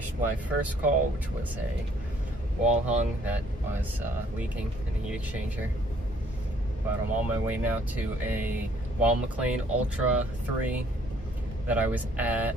finished my first call, which was a wall hung that was uh, leaking in the heat exchanger. But I'm on my way now to a Weil McLain Ultra 3 that I was at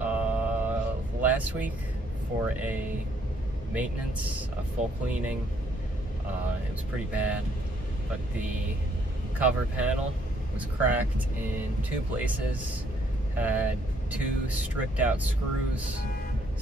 uh, last week for a maintenance, a full cleaning. Uh, it was pretty bad, but the cover panel was cracked in two places, had two stripped out screws,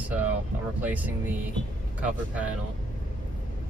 so I'm replacing the cover panel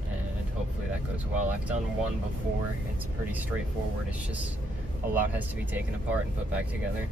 and hopefully that goes well. I've done one before, it's pretty straightforward, it's just a lot has to be taken apart and put back together.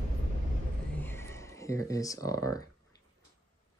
Here is our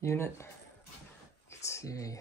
unit. You can see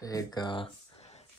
big uh,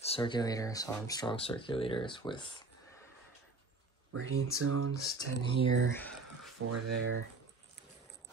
circulators, Armstrong circulators with radiant zones, 10 here, 4 there,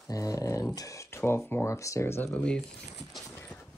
and 12 more upstairs, I believe.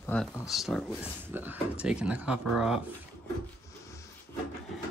But I'll start with the, taking the copper off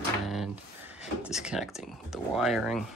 and disconnecting the wiring.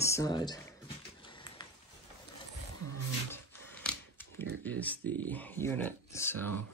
Side. And here is the unit. So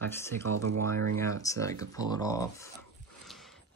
I have to take all the wiring out so that I could pull it off.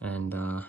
And uh,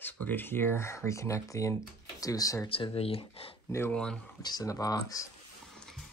just put it here, reconnect the inducer to the new one, which is in the box.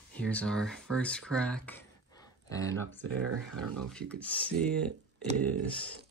Here's our first crack. And up there, I don't know if you could see it, is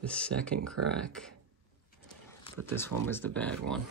the second crack. But this one was the bad one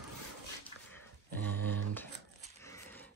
and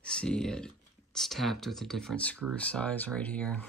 see it, it's tapped with a different screw size right here.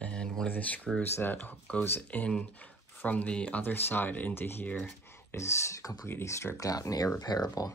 And one of the screws that goes in from the other side into here is completely stripped out and irreparable.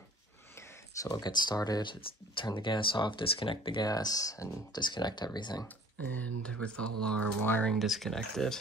So we'll get started, turn the gas off, disconnect the gas, and disconnect everything. And with all our wiring disconnected,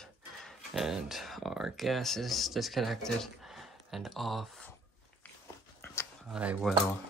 and our gas is disconnected and off, I will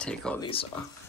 take all these off.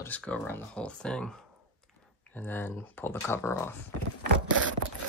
I'll just go around the whole thing and then pull the cover off.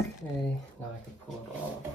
Okay, now I can pull it off.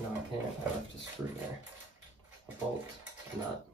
No, I can't. I have to screw there. A bolt, a nut.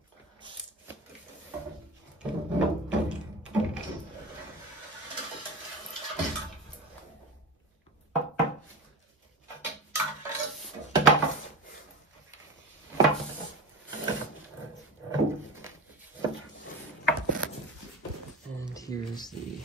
Here's the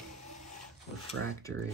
refractory.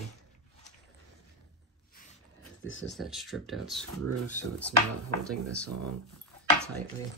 This is that stripped out screw, so it's not holding this on tightly.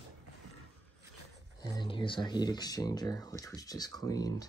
And here's our heat exchanger, which was just cleaned.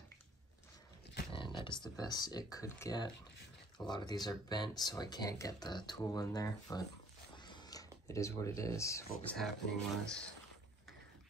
And that is the best it could get. A lot of these are bent, so I can't get the tool in there, but it is what it is. What was happening was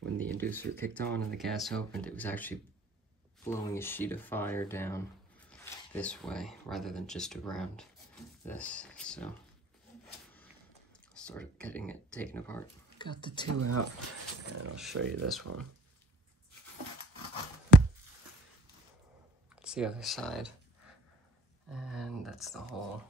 when the inducer kicked on and the gas opened, it was actually blowing a sheet of fire down this way rather than just around this. So I'll start getting it taken apart. Got the two out and I'll show you this one. It's the other side and that's the hole.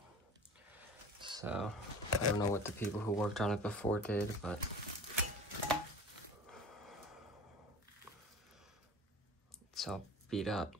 So I don't know what the people who worked on it before did, but it's all beat up.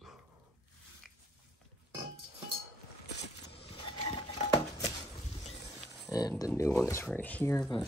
And the new one is right here, but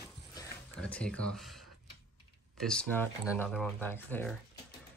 gotta take off this nut and another one back there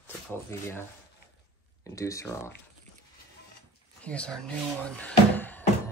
to pull the uh, inducer off. Here's our new one,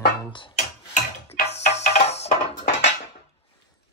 and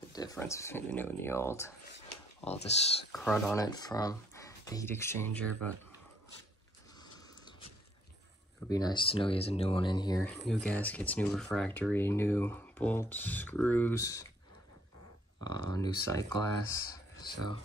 the difference between the new and the old. all this crud on it from the heat exchanger, but it would be nice to know he has a new one in here. New gaskets, new refractory, new bolts, screws, uh, new sight glass, so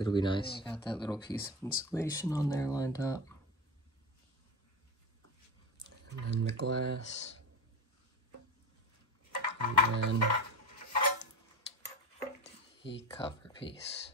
it'll be nice. I got that little piece of insulation on there lined up. And then the glass. And then the cover piece.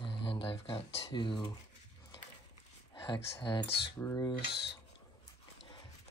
And I've got two hex head screws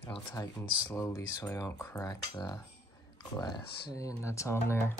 that I'll tighten slowly so I don't crack the glass. And that's on there.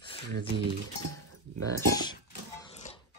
For the mesh,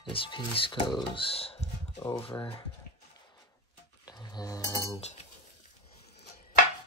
this piece goes over and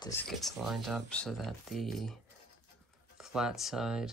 this gets lined up so that the flat side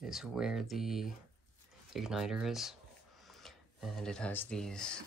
is where the igniter is. And it has these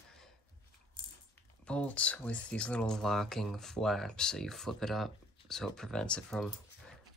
bolts with these little locking flaps, so you flip it up so it prevents it from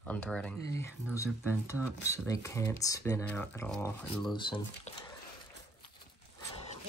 unthreading. Okay, those are bent up so they can't spin out at all and loosen.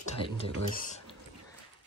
Tightened it with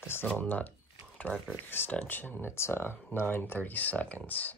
this little nut driver extension. It's uh, 9 30 seconds.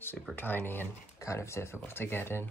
Super tiny and kind of difficult to get in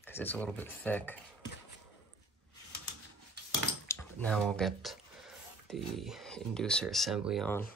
because it's a little bit thick. Now I'll get the inducer assembly on,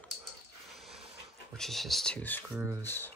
which is just two screws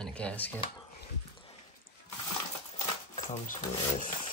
and a gasket. Comes with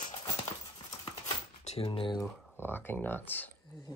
two new locking nuts.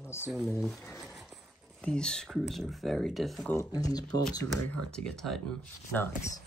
I'll zoom in. These screws are very difficult and these bolts are very hard to get tightened. Nuts.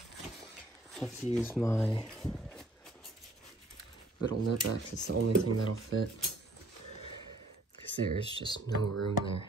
I have to use my little Knipex. It's the only thing that'll fit. Because there is just no room there.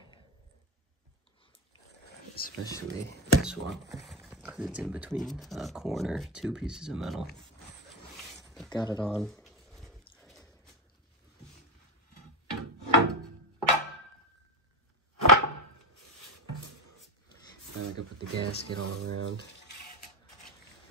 Especially this one. Because it's in between a corner, two pieces of metal. I've got it on. Now I can put the gasket all around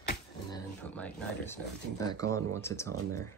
and then put my igniters and everything back on once it's on there.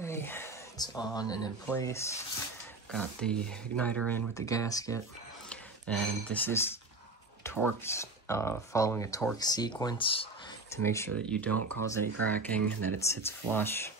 Okay, it's on and in place. Got the igniter in with the gasket, and this is torqued, uh, following a torque sequence to make sure that you don't cause any cracking and that it sits flush.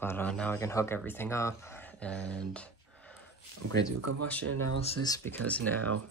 But uh, now I can hook everything up, and I'm going to do a combustion analysis because now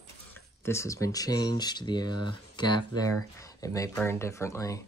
this has been changed, the uh, gap there, it may burn differently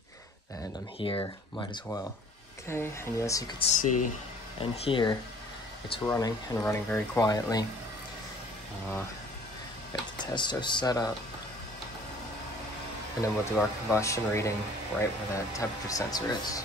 and I'm here, might as well. Okay, and yes, you can see and hear it's running and running very quietly. Uh, got the testo set up, and then we'll do our combustion reading right where that temperature sensor is.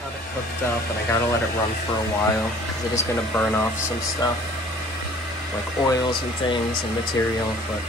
Got it hooked up, and I gotta let it run for a while because it is gonna burn off some stuff, like oils and things and material, but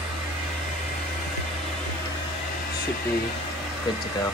should be good to go.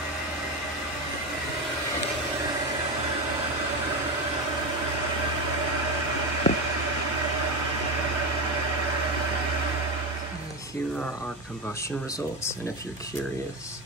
Here are our combustion results, and if you're curious,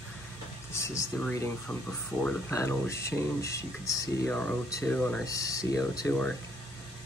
this is the reading from before the panel was changed. You can see our O2 and our CO2 are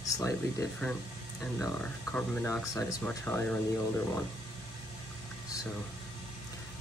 slightly different, and our carbon monoxide is much higher in the older one. So,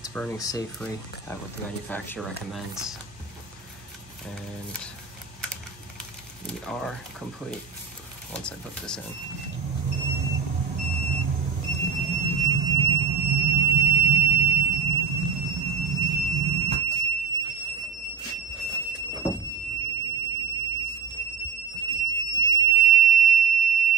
it's burning safely at what the manufacturer recommends. And we are complete once I put this in.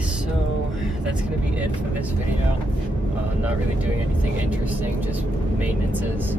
So that's going to be it for this video. Uh, not really doing anything interesting, just maintenances.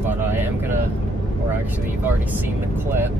But I am going to, or actually you've already seen the clip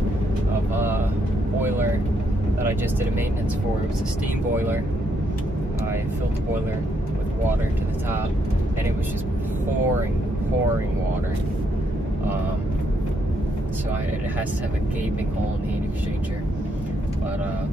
of a boiler that I just did a maintenance for. It was a steam boiler. I filled the boiler with water to the top and it was just pouring, pouring water. Um, so I, it has to have a gaping hole in the heat exchanger. But uh,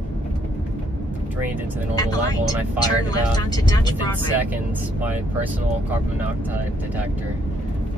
drained into the normal level and I fired it up within Broadway. seconds. My personal carbon monoxide detector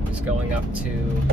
was going up to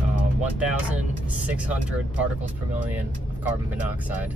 uh, 1,600 particles per million of carbon monoxide.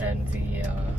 And the uh,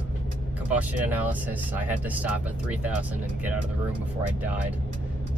combustion analysis, I had to stop at 3,000 and get out of the room before I died.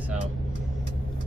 So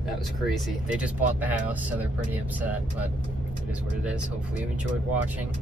that was crazy. They just bought the house, so they're pretty upset, but it is what it is. Hopefully you enjoyed watching.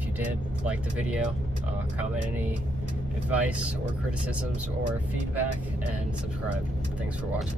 If you did, like the video, uh, comment any advice or criticisms or feedback, and subscribe. Thanks for watching.